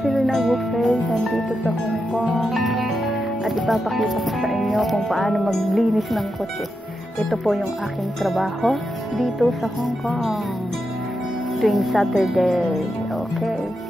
Serena Buffet nandito sa Hong Kong at ipapakita ko sa inyo kung paano maglinis ng kotse. Ito po yung aking trabaho dito sa Hong Kong tuwing Saturday. Okay.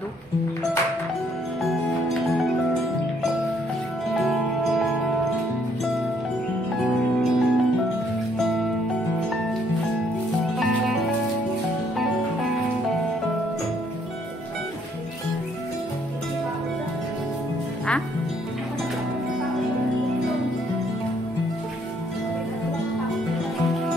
Estado.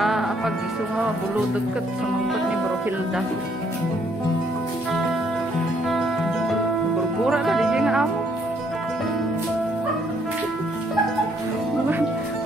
Baka apag iso nga, buludog kat sa mangkot ni Bro Hilda. Gurgura na, di nga amo.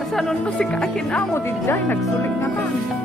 Masanon mo si kaakin amo, di dahil nagsulik nga tan.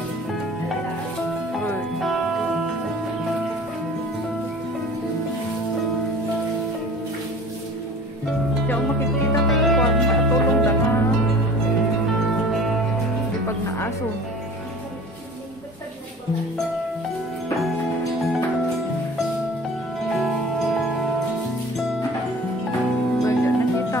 Nakita.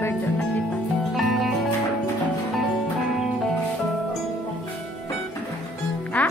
Bagya nakita. Ha?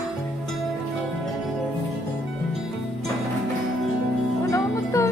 Wala mo to.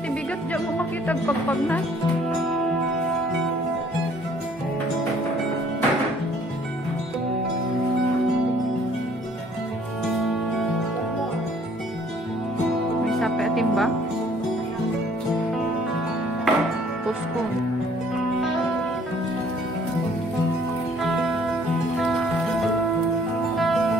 Tibigat dyan mo makita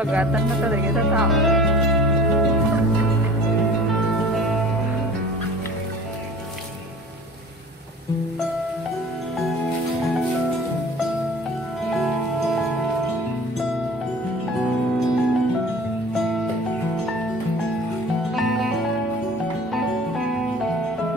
Mulagatan na talaga sa tao.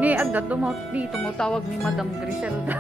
Ni tumaw, ni tumutawag ni Madam Griselda.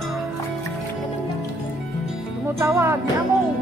tumutawag, Amo.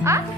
Ah?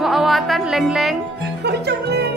Mau awatan leng leng. Cưới chồng nè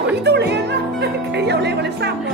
Cưới tôi liền á Cái dầu liền mà lên sao mà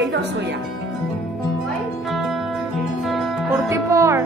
kỹ đó rồi à 44.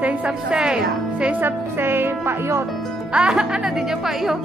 Say sapsay. Say sapsay payot. Ah, ano din yung payot?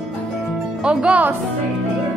Ô, Goss!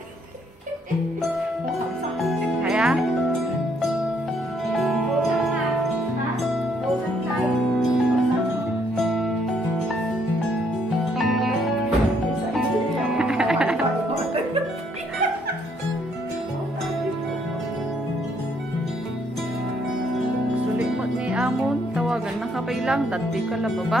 Nakapailang dati ka la baba.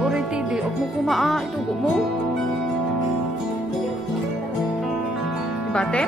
Uri tidi, ok mo kumaa ito mo. Ibate?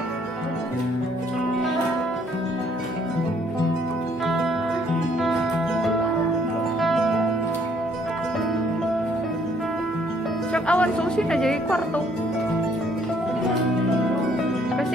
Siyang awan susi na kwarto.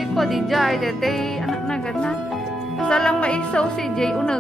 Kasi ko di jay dete anak na gana. Salang maisaw si jay unag.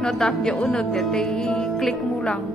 No dak jay unag dete click mo lang.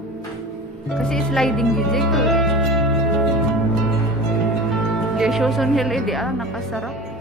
Kasi sliding yun jay ko. Jay Shoson Hill eh di ah nakasarap.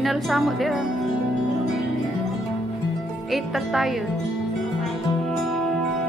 Dinner samo dira. 8 ta tayo.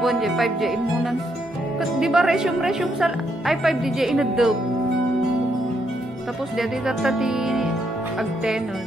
1J, 5J imunan. Di ba resume resume sa ay 5DJ in a dope. Tapos dito tatati agtenon.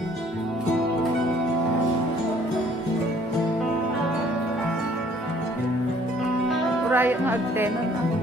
Urayo nga agtenon ah.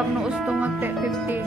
Tap no usto nga te 15.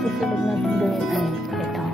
Susunod natin gawin ay ito.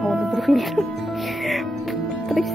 Oh, nag-refill. Tris.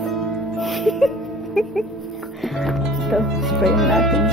ito, spray natin.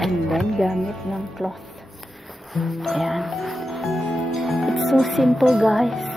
And then, gamit ng cloth. Ayan. It's so simple, guys.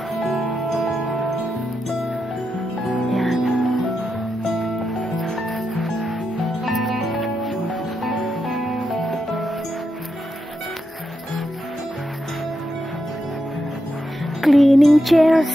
Cheers!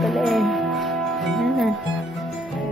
Galing. Ano na?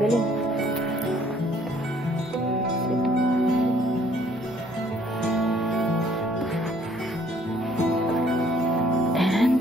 Galing. And,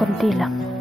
konti lang.